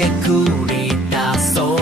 へ繰り出そう。お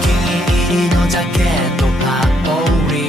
気に入りのジャケット羽織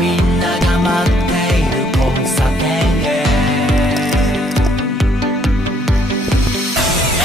みんなが待っている交差点へ。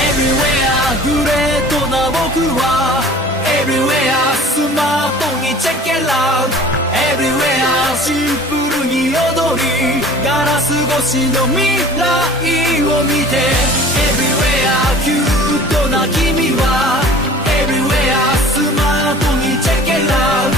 Everywhere グレートな僕は。Everywhere スマートにチェック it out Everywhere シンプルに踊りガラス越しの未来を見て Everywhere キュートな君は。Everywhere スマートにチェック it out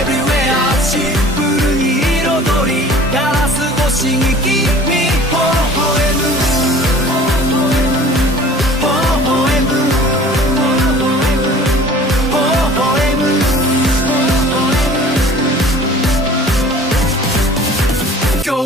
Everywhere シンプルに彩りガラス越しに君。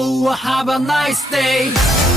Have a nice day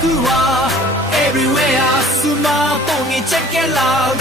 僕は Everywhere スマートにチェック it out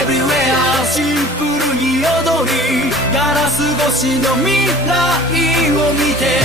Everywhere シンプルに踊りガラス越しの未来を見て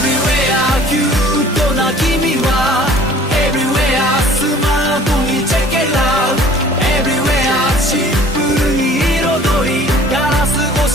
Everywhere キ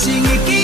しに君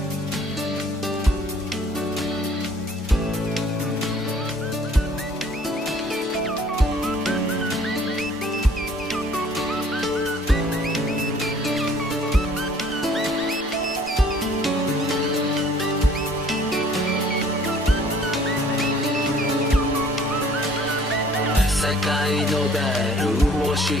のベルをし開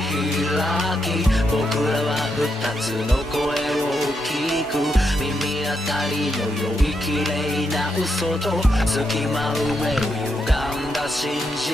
き僕らは二つの声を聞く耳当たりの良い綺麗な嘘と隙間埋める歪んだ真実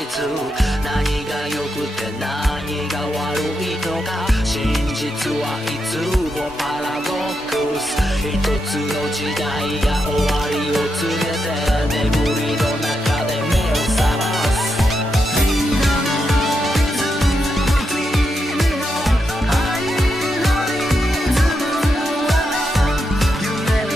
何が良くて何が悪いのか真実はいつもパラドックス。一つの時代が終わりを告げて眠りの中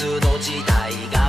つの時代が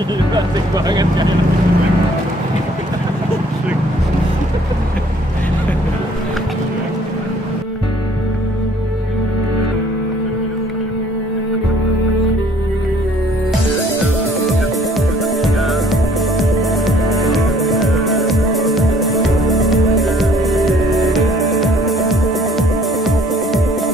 Gila, asik banget kayaknya.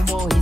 amor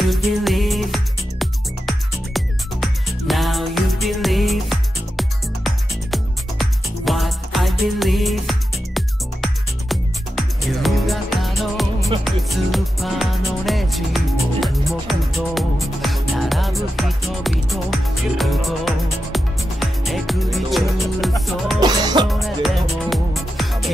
you believe.